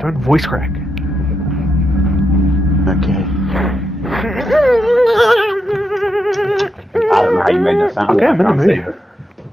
Don't voice crack. Okay. I don't know how you made that sound. Okay, I I'm in the can't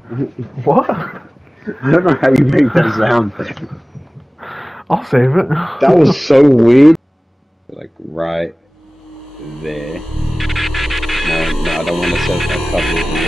mood. What? I don't know how you make that sound. I'll save it. That was so weird. Like right there. No, no, I don't want to set that cover with me.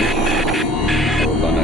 Hold on, I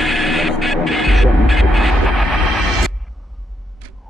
want to, I want to.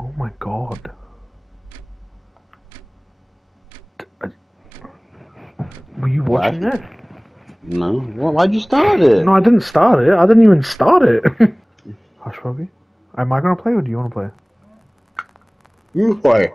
Oh my god. Were you watching What? it? No, well, why'd you start it? No, I didn't start it. I didn't even start it. Hush puppy. Am I gonna play or do you wanna play? You play.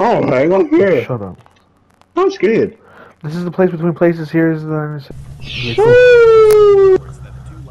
Oh, hang on here. Shut up. I'm scared. This is the place between places. Here is the. Yeah, cool.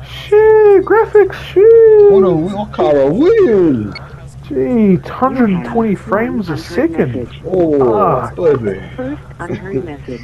Shit, graphics, shit. What a what kind of weird. Gee, 120 frames a second. Oh, Ah. baby. First unheard message.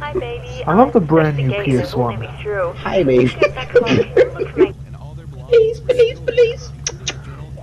Hi, baby. I love the brand new the gate that PS1. won't let me through. Hi, babe. Get back home. Look for my Please, please, please.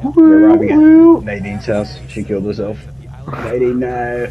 Woo, We're arriving at woo. Nadine's house. She killed herself. Nadine, no.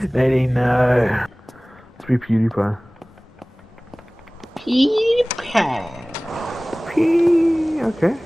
They didn't know. Let's be PewDiePie. P. Okay.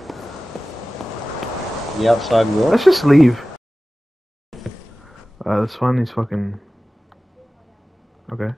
The outside wall. Let's just leave. Uh, this one is fucking. Okay.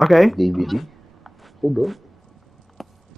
Okay. DVD. Hold on.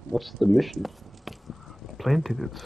What's the mission? Plane tickets.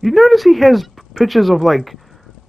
You notice he has pictures of like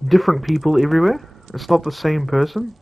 different people everywhere? It's not the same person?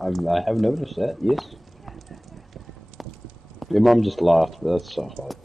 I've, I have noticed that, yes. Your mom just laughed, but that's so hot.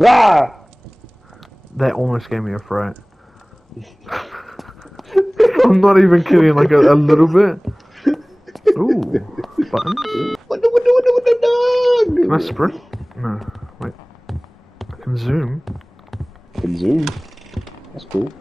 Ah! That almost gave me a fright. I'm not even kidding, like a, a little bit. Ooh, buttons? What the, what the, what the, what the Can I dog? sprint? No, wait. I can zoom. Can zoom. That's cool.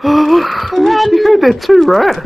you heard that too, right?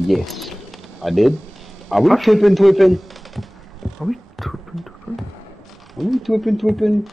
Yes, I did. Are we twipping, twipping? Are we twipping, twipping? Are we twipping, twipping?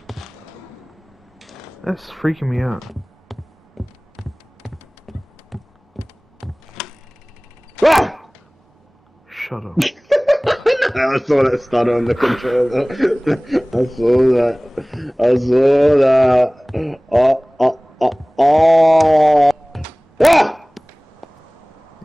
That's freaking me out. Ah! Shut up. I saw that stutter on the controller. I saw that. I saw that. Oh, oh, oh, oh. Ah!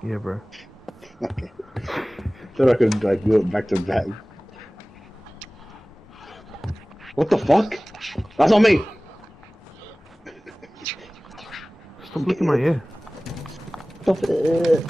Yeah, bro. Okay. Thought I could like do it back to back. What the fuck? That's on me. Stop looking my ear. Stop it.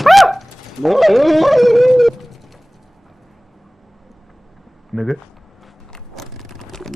Nigga.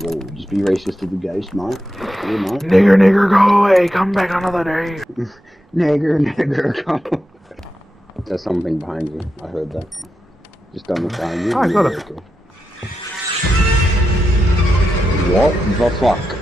Whoa, just be racist to the ghost, mate. Yeah, mate. Nigger, nigger, go away. Come back another day. Nigger, nigger, come. There's something behind you. I heard that. Just don't look behind you. I got it. Okay. What the fuck?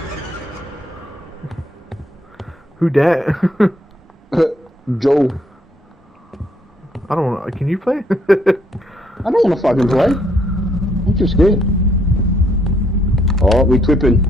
Who dat? Joe, I don't wanna. Can you play? I don't want to fucking play. I'm too scared. Oh, we twipping.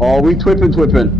Oh, we twipping, twipping.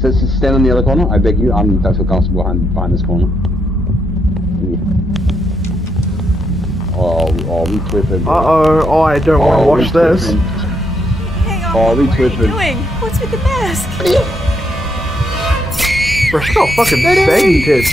So, so stand on the other corner. I beg you. I don't feel comfortable behind behind this corner. Yeah. Oh, oh, we twipping. uh oh. Oh, I don't want to Oh, watch this. Hang on. Oh, we what are you twipping. doing? What's with the mask? Bro, she's got fucking baggy tits.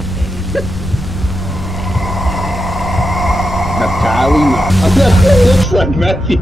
Natalie. Looks like Matthew.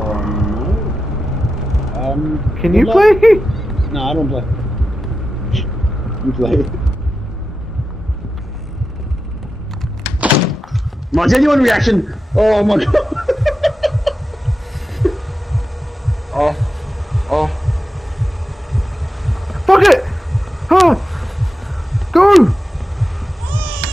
Um, no. Um, Can you play? No, I don't play. You play. My genuine reaction. Oh my god.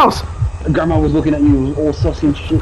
house! Grandma was looking at you, all saucy and shit. to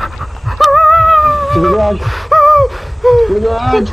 the ground.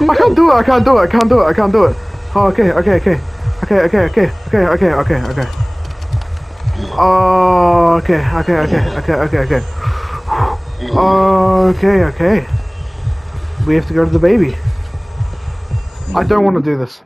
I can't do it, I can't do it, I can't do it, I can't do it. Oh, okay, okay, okay. Okay, okay, okay, okay, okay, okay, okay. Oh, okay, okay, okay, okay, okay, okay. Okay, okay. We have to go to the baby. I don't want to do this.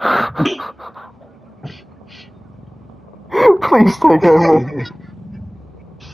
Please take over.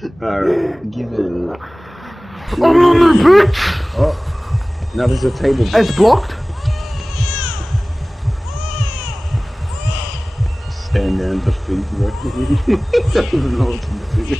Alright, give it. I'm on the bitch. Now there's a table. It's blocked. Stand there and defeat me. Doesn't know what to do.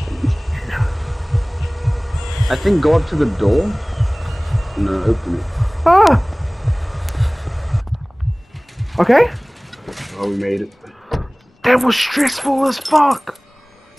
I think go up to the door. No, open it. Ah. Okay. Oh, we made it. That was stressful as fuck.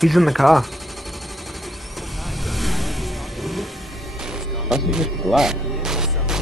He's in the car. I think it's black.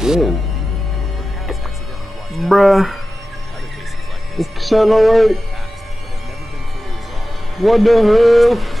Yeah. Bruh. Accelerate. What the hell?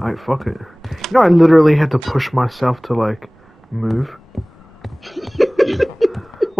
Alright, fuck it. You know, I literally had to push myself to like move.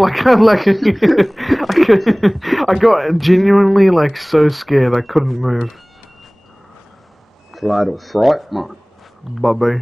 Like, I like, I, could- I got genuinely like so scared I couldn't move, Flight or fright, man. Bubby.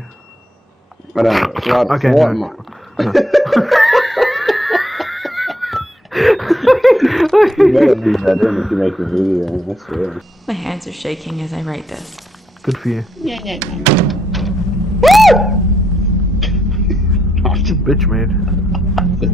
I don't know. Flight or Okay, fright, no. man. You better leave that in if you make a video. That's it. My hands are shaking as I write this. Good for you. Yeah, yeah, You bitch made. You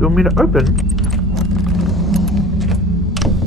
want me to open,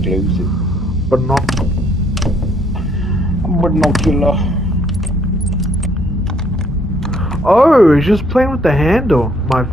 Close it. but not. Binocular. Oh, he's just playing with the handle. My.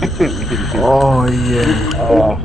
oh yeah. Oh.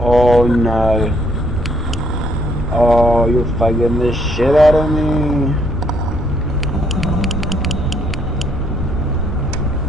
Oh no. Oh, you're fucking the shit out of me.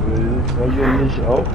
You're fucking the shit. Oh.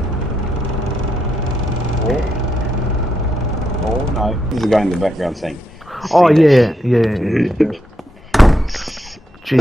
Oh. Oh no. There's a guy in the background saying. Oh yeah, yeah, yeah. yeah. Jeez.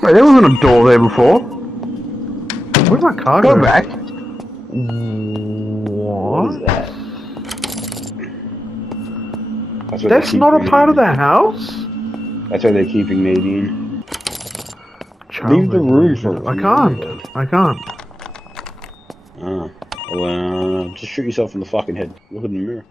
Wait, there wasn't a door there before. Where's my car? Go back. Mm. That's, That's not a part of the house. That's why they're keeping Nadine. Child Leave the room for I can't. I can't. Ah. Well, just shoot yourself in the fucking head. Look in the mirror.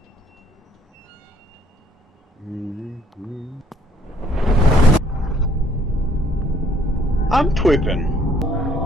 I'm twipping.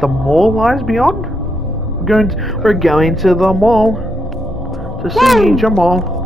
The mall lies beyond. We're going. To, we're going to the mall to see Jamal.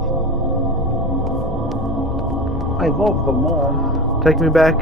I love the mall. Take me back.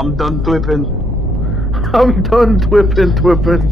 I'm done twipping. I'm done twipping, twipping.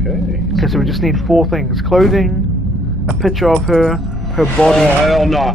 Okay. Okay, so we just need four things: clothing, a picture of her, her body. Oh, hell no.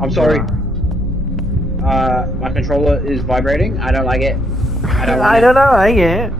I'm sorry. Uh, my controller is vibrating. I don't like it. I don't like I don't know. I get.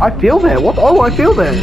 I feel that. What? Oh, I feel that.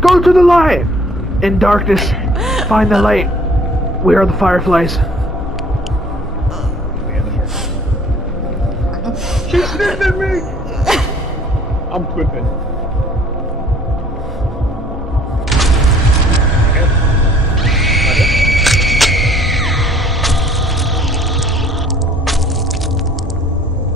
Go to the light. In darkness, find the light. We are the fireflies. She sniffed at me! I'm twipping.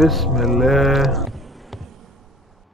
Bismillah.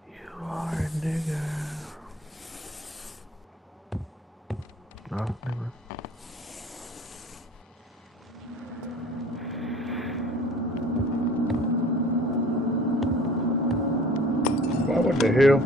You are a nigga. No, never. Why, what the hell?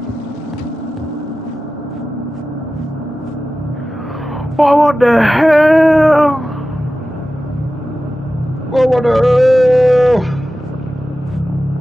Why what the hell? Whoa, what the hell?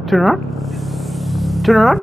Turn around. Turn around.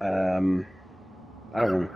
Um, I don't know.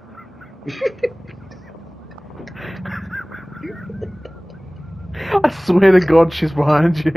I swear to God, she's behind you.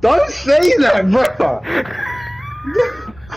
Don't say that, bro.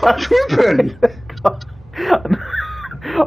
I'm tripping. oh,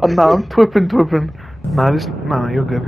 no, I'm twipping, twipping. No, this, no, no, you're good.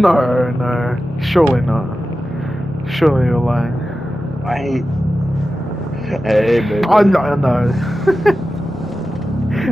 No, no, surely not. Surely you're lying. I ain't. Hey, baby. I know, I know.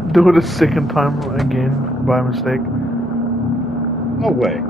Do it a second time again by mistake. No way.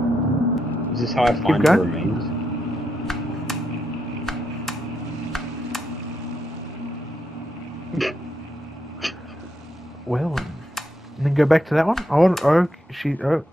Is this how I find the remains? Well, and then go back to that one. Oh, oh, she, oh,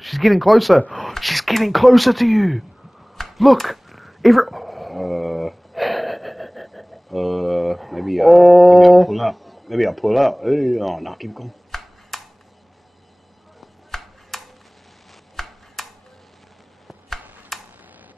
she's getting closer. She's getting closer to you. Look, every. Uh. Uh. Maybe. Uh, Oh. Maybe I'll pull up. Maybe I'll pull up. Hey, oh no, keep going.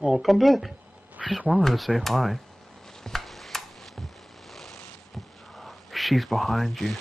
Oh, come back. She Just wanted to say hi. She's behind you.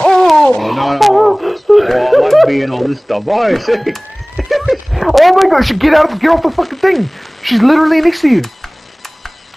Oh! Oh no, no. Oh, I like being on this stuff. Oh my gosh! Get out! Get off the fucking thing! She's literally next to you.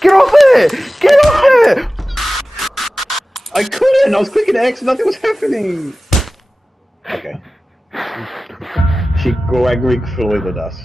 Get off it! Get off it! I couldn't. I was clicking X. Nothing was happening. Okay. She Gregory created us.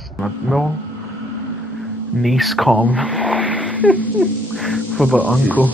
No. Niece calm. For the uncle.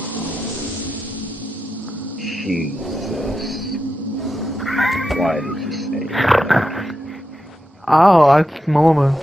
Jesus. Why did you say that? Oh, that's Mama.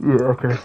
Yeah, okay.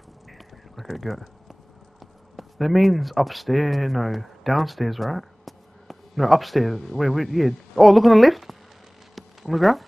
okay, good. That means upstairs, no, downstairs, right? No, upstairs. Wait, wait, yeah. Oh, look on the left. On the ground.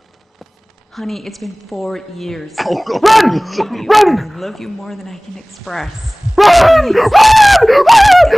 Honey, it's been four years. Oh, God. Run! Run! I love you more than I can express. Run! Run! Run!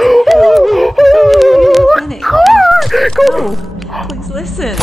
Panic. Go! No, please listen.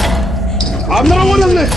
I'm not one of this.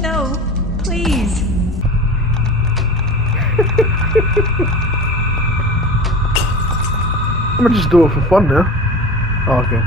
No, please. I'm gonna just do it for fun now. Oh, okay.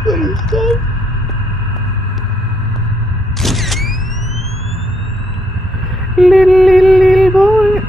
Little, little, little boy.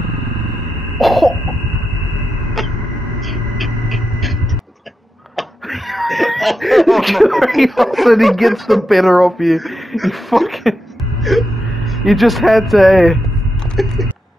Oh! Curiosity gets the better of you. You fucking. You just had to. eh?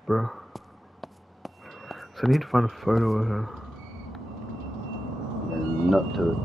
Bro. So I need to find a photo of her. Not to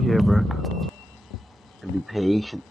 Yeah, bro. And be patient.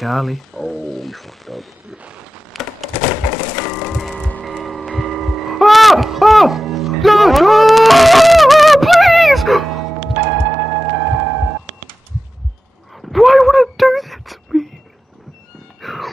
Golly. Oh, you fucked up. Ah! Ah! No! Ah!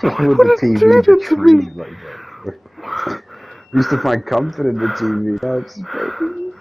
Would the TV do in the that to me? like that. Used to find comfort in the TV. Now it's baby.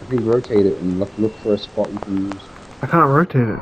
I think rotate it and look, look for a spot you can use. I can't rotate it.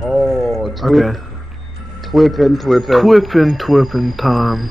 Oh, twip, Okay. twippin', twippin'. Twippin', twippin' time.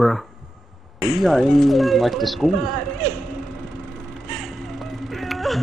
Bruh. We are in like the school.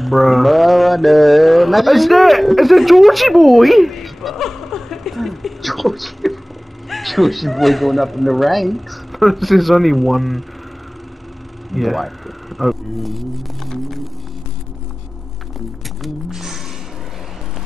Bruh. Brother, Is that, is that Georgie boy? Georgie, Georgie boy going up in the ranks. this is only one. Yeah. Oh.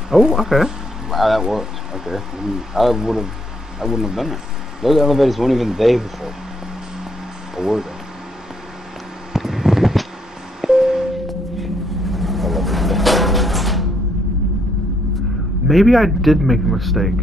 Oh, okay. Wow, that worked. Okay. I would have, I wouldn't have done that. Those elevators weren't even there before. Or were. Maybe I did make a mistake.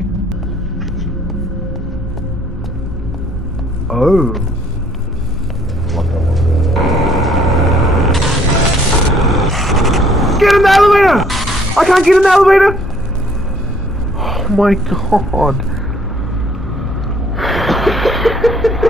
Oh. Get in the elevator! I can't get in the elevator! Oh my god.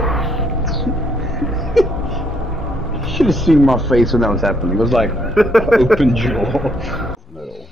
You should have my face when that was happening. It was like open jaw. No.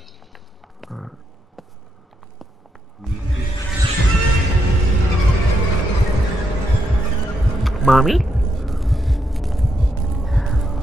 Mommy?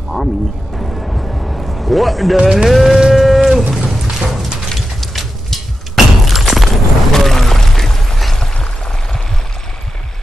Mommy. What the hell?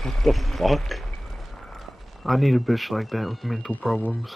What the fuck? I need a bitch like that with mental problems.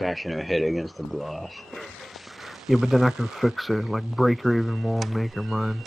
Smashing her head against the glass. Yeah, but then I can fix her, like break her even more and make her mine.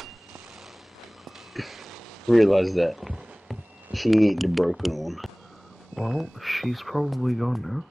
Realize that she ain't the broken one. Well, she's probably gone now.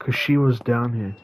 Cause she was down here.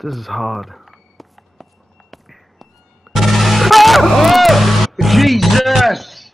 This is hard. Oh! Jesus!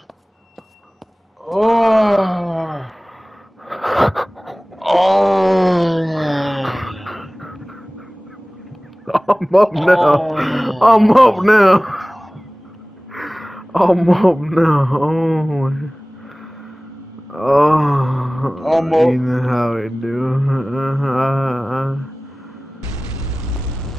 Oh. I'm oh, up now. I'm up now. I'm up now. Oh. Oh. I'm up. You know how we do.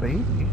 Baby.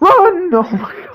Run! Oh my god.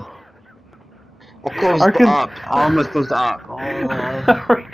Of course, I can- up. I supposed to up? Oh.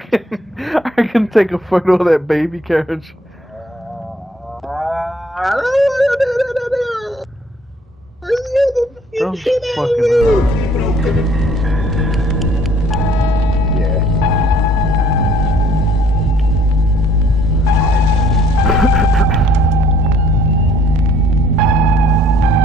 I can, take a photo of that baby carriage. Fucking hell. Yeah.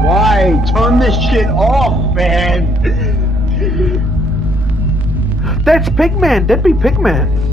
Why? Turn this shit off, man. That's Pigman. That'd be Pigman.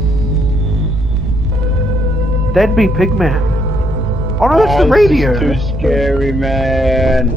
That'd be Pigman. Oh no, that's the oh, radio. Too scary, man.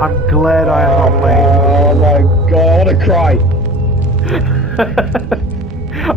I'm glad I am not late. Oh my god, I cry.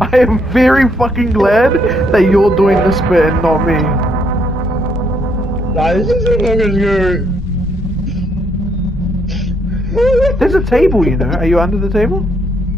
I am very fucking glad that you're doing this bit and not me. Nah, this is fucking scary. There's a table, you know. Are you under the table?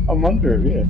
I'm under it, yeah.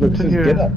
Look, it says get up.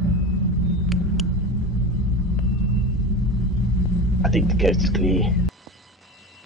Think the coast is clear.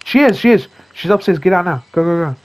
She is, she is. She's upstairs. Get out now. Go, go, go.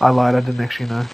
I lied. I didn't actually know.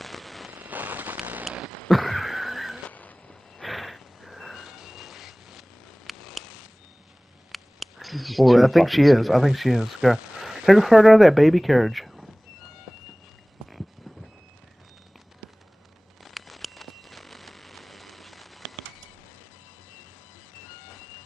Well, I think she is. I think she is. Go. Take a photo of that baby carriage.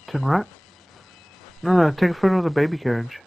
Turn right. No, no, take a photo of the baby carriage.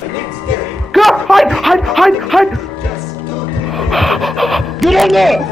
Go! Hide! Hide! Hide! Hide! Get on there!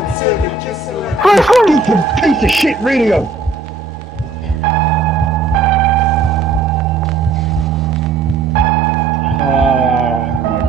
Flash one! Stupid piece of shit radio!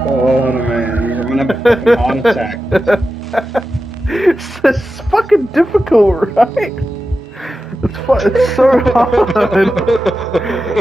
Oh man. I'm gonna have a attack. It's, it's fucking difficult, right? It's, fu- it's so hard.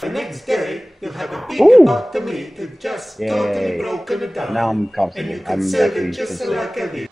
The next day, you'll have a big Ooh. about to me to just totally broken it down. Now I'm and comfortable. you can I'm serve it just comfortable. like a leaf.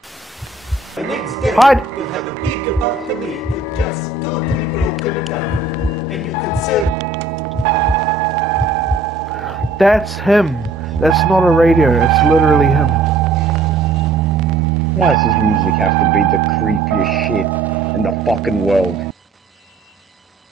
The next day, Hide. you'll have a big about to me to just totally broken it down. And you can serve That's him. That's not a radio. It's literally him. Why does his music have to be the creepiest shit in the fucking world?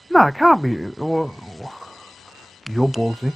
No, it can't be. Well, You're ballsy.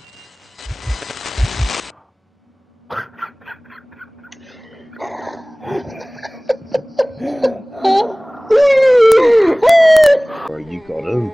Bro, you got him.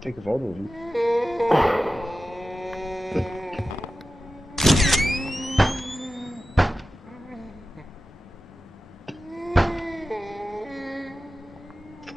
Take a photo of him.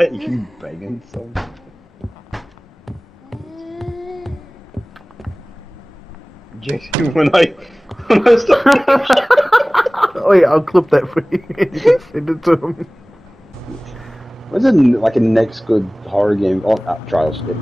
that you banging song? Jason, when I when I start oh yeah, I'll clip that for you. you send it to him. What's a, like a next good horror game? Oh, uh, Trials did.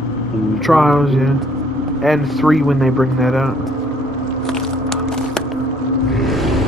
Trials, yeah. And three when they bring that out.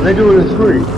They do it in three.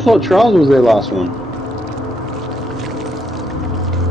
Thought Charles was their last one.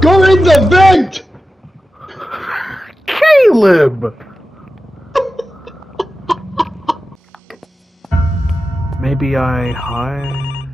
Go in the vent! Caleb! Maybe I hide.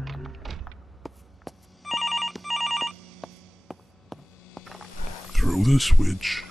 Throw the switch.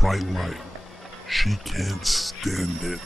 Bright light. She can't stand it.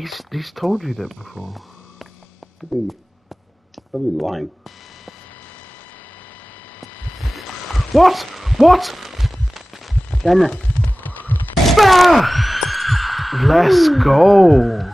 He's he's told you that before. Probably, probably lying. What? What? Camera. Ah! Let's go.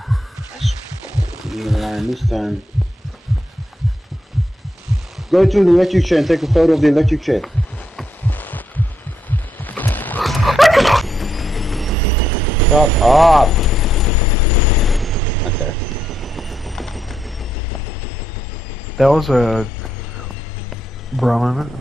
You're lying this time. Go to the electric chair and take a photo of the electric chair. Shut up! That was a bro moment.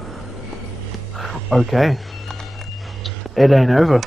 Okay. It ain't over.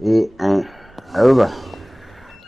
It ain't over.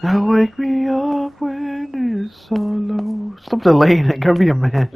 Now wake me up when it's all low. Stop delaying it. Go be a man.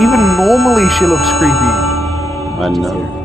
Even normally, she looks creepy. I know.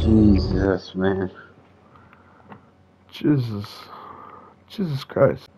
Jesus, man. Jesus. Jesus Christ.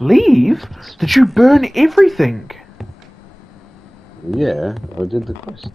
Leave? Did you burn everything? Yeah, I did the quest.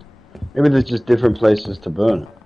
Maybe there's just different places to burn it.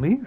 Leave.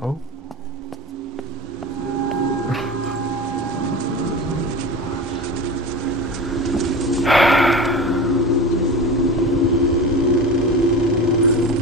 Oh.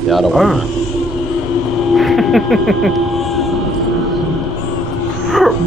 Yeah, I don't Oh.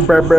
Baby.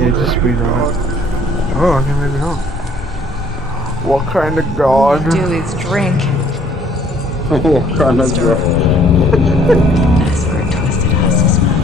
Yeah, just speed oh, on it. Oh, okay, maybe not. What kind of god? Do is drink. what kind of drug? Ask for a twisted hustle smell.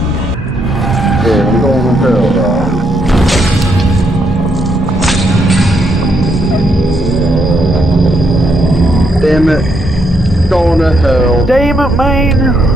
Yeah, I'm going to hell, dog. Damn it. Going to hell. Damn it, man!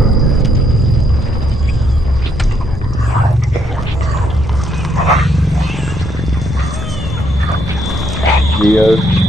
Geo.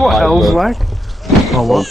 Is this what I hell's will. like? Oh, what?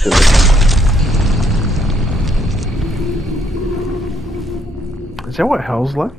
Is that what hell's like?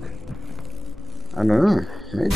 I don't know. Maybe.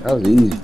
That was easy.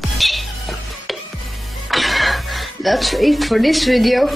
That's it for this video.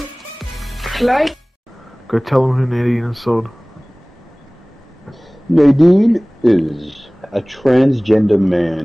Like. Go tell him who Nadine is sold. Nadine is a transgender man.